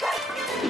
Let's go.